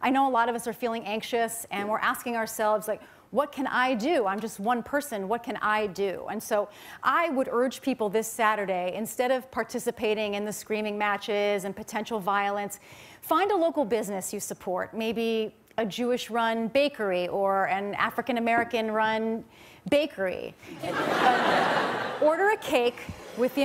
I know a lot of us are feeling anxious and we're asking ourselves, like, what can I do? I'm just one person. What can I do? And so I would urge people this Saturday, instead of participating in the screaming matches and potential violence, find a local business you support, maybe a Jewish run bakery or an African American run bakery. Order a cake with the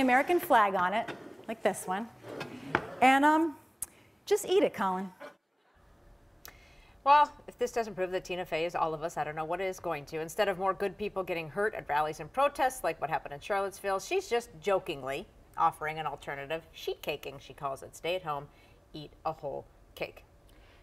American flag on it, like this one, and um, just eat it, Colin. Well, if this doesn't prove that Tina Fey is all of us, I don't know what is going to. Instead of more good people getting hurt at rallies and protests like what happened in Charlottesville, she's just jokingly offering an alternative, sheet caking, she calls it. Stay at home, eat a whole cake.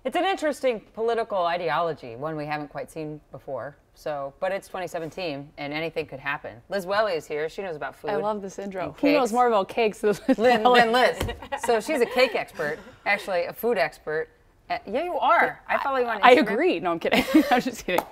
It's an interesting political ideology, one we haven't quite seen before. So, but it's 2017, and anything could happen. Liz Welle is here. She knows about food. I love this intro. Who knows more about cakes than Liz? Lynn, than Liz. So she's a cake expert, actually a food expert. Uh, yeah, you are. I follow you on Instagram. I agree. No, I'm kidding. I'm just kidding.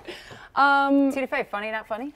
Um, Tina Fey, funny, not funny?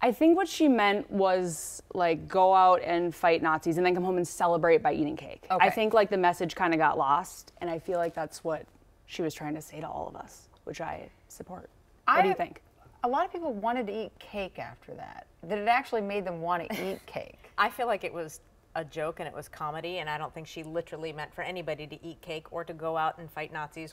I think what she meant was like go out and fight Nazis and then come home and celebrate by eating cake. Okay. I think like the message kind of got lost, and I feel like that's what she was trying to say to all of us, which I support. What do you think? A lot of people wanted to eat cake after that. That it actually made them want to eat cake. I feel like it was a joke and it was comedy, and I don't think she literally meant for anybody to eat cake or to go out and fight Nazis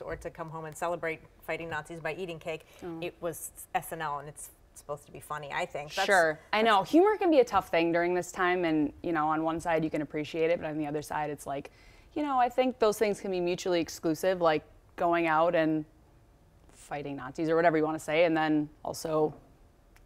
or to come home and celebrate fighting Nazis by eating cake. Oh. It was SNL, and it's supposed to be funny, I think. That's- sure. I know. Humor can be a tough thing during this time, and, you know, on one side you can appreciate it, but on the other side it's like, you know, I think those things can be mutually exclusive, like going out and fighting Nazis or whatever you want to say, and then also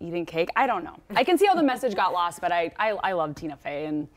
eating cake. I don't know. I can see how the message got lost, but I, I, I love Tina Fey, and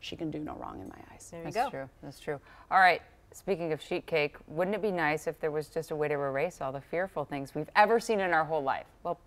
she can do no wrong in my eyes. There you That's go. true. That's true. All right. Speaking of sheet cake, wouldn't it be nice if there was just a way to erase all the fearful things we've ever seen in our whole life? Well,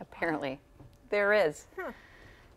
apparently there is.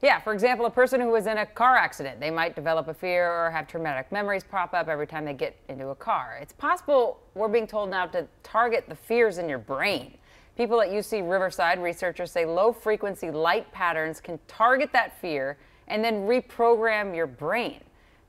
Yeah, for example, a person who was in a car accident, they might develop a fear or have traumatic memories pop up every time they get into a car. It's possible we're being told now to target the fears in your brain. People at UC Riverside researchers say low frequency light patterns can target that fear and then reprogram your brain.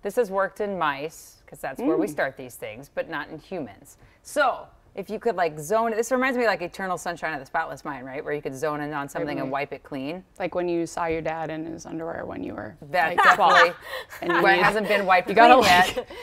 This has worked in mice, because that's where we mm. start these things, but not in humans. So, if you could like zone, this reminds me like Eternal Sunshine of the Spotless Mind, right? Where you could zone in on something and wipe it clean. Like when you saw your dad in his underwear when you were That like, 12, definitely and well, it hasn't been wiped you gotta, clean like, yet.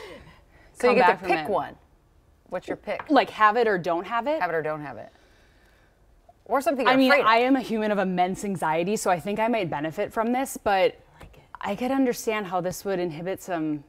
So you get to pick it. one. What's your pick? like have it or don't have it. Have it or don't have it. Or something I mean. I am a human of immense anxiety, so I think I might benefit from this, but I could understand how this would inhibit some.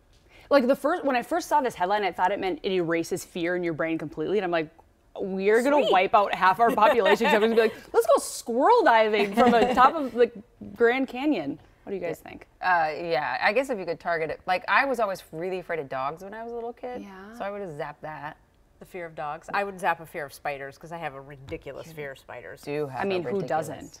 Like the first, when I first saw this headline, I thought it meant it erases fear in your brain completely, and I'm like, we're gonna wipe out half our population. so I'm gonna be like, let's go squirrel diving from the top of the Grand Canyon. What do you guys think? Uh, yeah, I guess if you could target it. Like, I was always really afraid of dogs when I was a little kid. Yeah. So I would have zapped that. The fear of dogs. I would zap a fear of spiders because I have a ridiculous fear of spiders. Do have I mean, a who doesn't?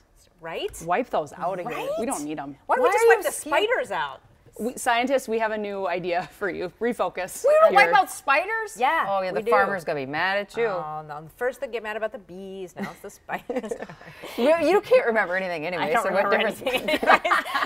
Right? Wipe those out here. Right? We don't need them. Why don't we just wipe the spiders out? We, scientists, we have a new idea for you. Refocus. We don't wipe out spiders? Yeah, Oh, yeah, the we farmer's gonna be mad at you. Oh, no. First they get mad about the bees, now it's the spiders. you. You can't remember anything anyway. I don't so remember anything.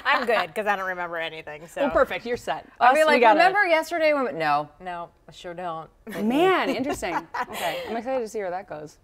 I'm good because I don't remember anything. So Well, perfect. You're set. I'll Us, be we like, remember yesterday when? No. No, I sure don't. Man, interesting. Okay, I'm excited to see where that goes.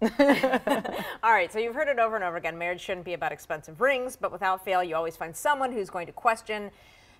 All right, so you've heard it over and over again. Marriage shouldn't be about expensive rings, but without fail, you always find someone who's going to question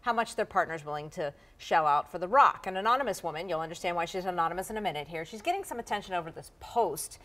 how much their partner's willing to shell out for the rock. An anonymous woman, you'll understand why she's anonymous in a minute here. She's getting some attention over this post.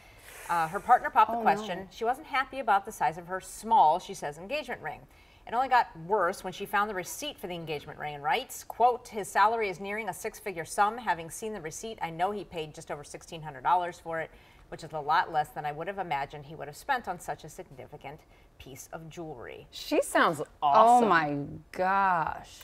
Uh, her partner popped the question. She wasn't happy about the size of her small, she says, engagement ring. It only got worse when she found the receipt for the engagement ring and writes, quote, his salary is nearing a six-figure sum. Having seen the receipt, I know he paid just over $1,600 for it, which is a lot less than I would have imagined he would have spent on such a significant piece of jewelry. She sounds awesome. Oh my gosh.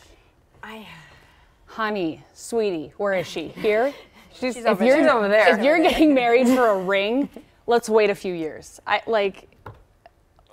I, Honey, sweetie, where is she? Here? She's, If over, you're, she's over there. If you're getting married for a ring, let's wait a few years. I like,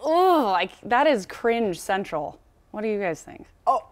oh, like that is cringe central. What do you guys think? oh,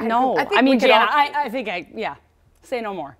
no, I I, mean, Jana, all- I, I think I, yeah. Say no more.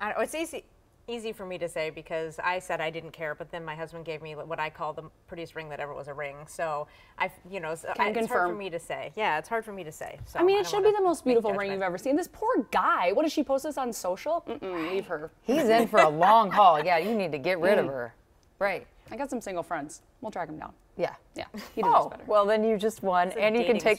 I don't, it's easy. Easy for me to say because I said I didn't care, but then my husband gave me what I call the prettiest ring that ever was a ring. So I, you know, so Can I, it's hard for me to say. Yeah, it's hard for me to say. So I mean, it don't should be the most beautiful ring you've ever seen. This poor guy. What does she post this on social? Mm-mm, leave her. He's in for a long haul. Yeah, you need to get rid of mm. her. Right. I got some single friends. We'll track him down. Yeah. Yeah, he deserves Oh, better. well, then you just won, a and you can take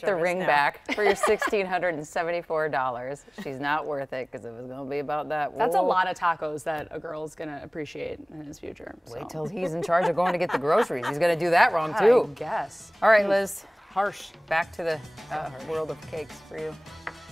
the ring now. back for your $1,674. She's not worth it because it was going to be about that. That's a lot of tacos that a girl's gonna appreciate in his future. Wait till he's in charge of going to get the groceries. He's going to do that wrong, I too. guess. All right, Liz. Harsh. Back to the uh, world of cakes for you.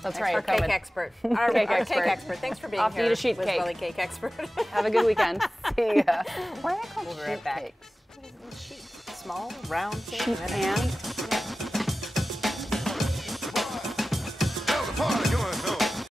That's Thanks right. for Cake expert. Our, Cake our expert. cake expert. Thanks for being Off to here. eat a sheet Liz cake. Welle, cake expert. Have a good weekend. See ya. Why are they called We'll be right sheet cakes? Small, round, Sheet pan.